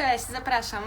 Cześć, zapraszam.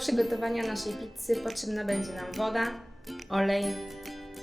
Przygotowania naszej pizzy potrzebna będzie nam woda, olej,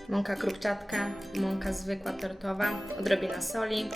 mąka krupczatka, mąka zwykła tortowa, odrobina soli,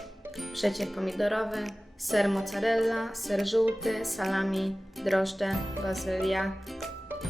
przecier pomidorowy, ser mozzarella, ser żółty, salami, drożdże, bazylia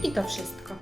i to wszystko.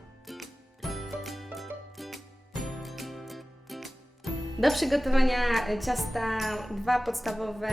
Do przygotowania ciasta dwa podstawowe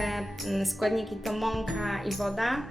mm, składniki to mąka i woda.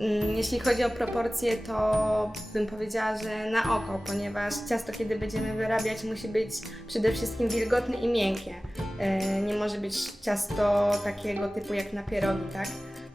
Mm, Jeśli chodzi o proporcje, to bym powiedziała, że na oko, ponieważ ciasto, kiedy będziemy wyrabiać, musi być przede wszystkim wilgotne i miękkie. E, Nie może być ciasto takiego typu jak na pierogi, tak?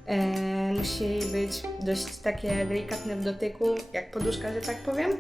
E, Musi być dość takie delikatne w dotyku, jak poduszka, że tak powiem,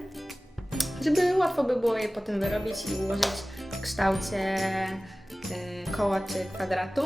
żeby łatwo by było je potem wyrobić i ułożyć w kształcie e, koła czy kwadratu.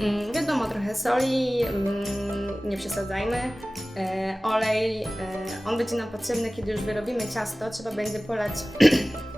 Mm, Wiadomo, trochę soli, mm, nie przesadzajmy. E, olej, e, on będzie nam potrzebny, kiedy już wyrobimy ciasto. Trzeba będzie polać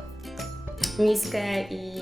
miskę i,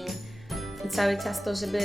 i całe ciasto, żeby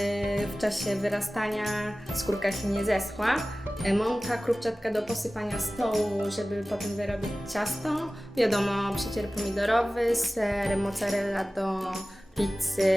w czasie wyrastania skórka się nie zeschła. E, Mąka, krupczatka do posypania stołu, żeby potem wyrobić ciasto. Wiadomo, przecier pomidorowy, ser mozzarella do pizzy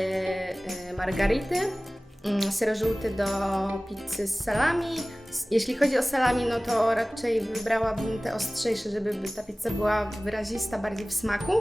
margarity. Mm, Ser żółty do pizzy z salami. Jeśli chodzi o salami, no to raczej wybrałabym te ostrzejsze, żeby by ta pizza była wyrazista, bardziej w smaku.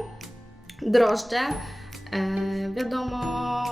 Drożdże, e, wiadomo,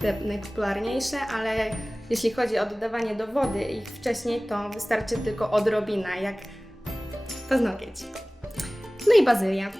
te najpopularniejsze, ale jeśli chodzi o dodawanie do wody ich wcześniej, to wystarczy tylko odrobina, jak paznokieć. No i bazylia.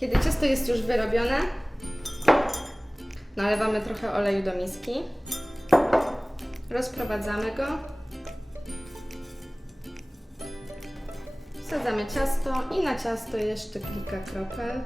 Kiedy ciasto jest już wyrobione, nalewamy trochę oleju do miski, rozprowadzamy go, wsadzamy ciasto i na ciasto jeszcze kilka kropel.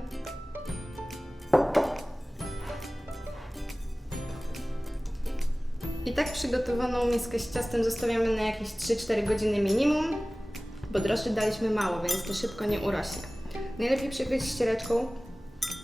I tak przygotowaną miskę z ciastem zostawiamy na jakieś 3-4 godziny minimum, bo drożdży daliśmy mało, więc to szybko nie urośnie. Najlepiej przykryć ściereczką,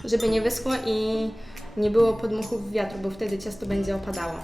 żeby nie wyschło i nie było podmuchów wiatru, bo wtedy ciasto będzie opadało.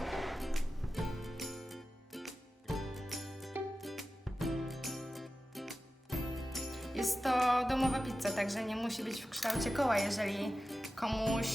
Jest to domowa pizza, także nie musi być w kształcie koła, jeżeli komuś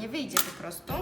nie wyjdzie po prostu.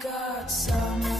got some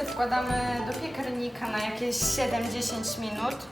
Pizzę wkładamy do piekarnika na jakieś 7-10 minut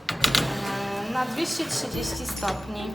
e, na 230 stopni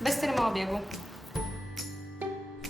bez termoobiegu.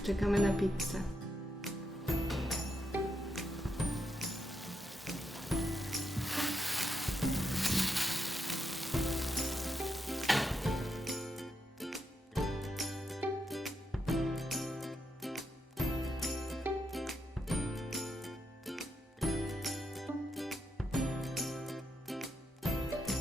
Czekamy na pizzę.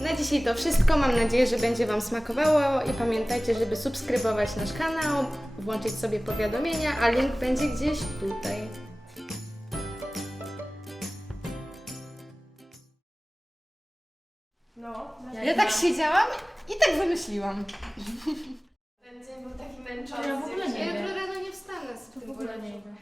Na dzisiaj to wszystko. Mam nadzieję, że będzie Wam smakowało i pamiętajcie, żeby subskrybować nasz kanał, włączyć sobie powiadomienia, a link będzie gdzieś tutaj. No, Ja tak siedziałam i tak wymyśliłam. ten dzień był taki męczący. Ja w ogóle nie Ja wiem. jutro rano nie wstanę z To w tym ogóle nie wiem.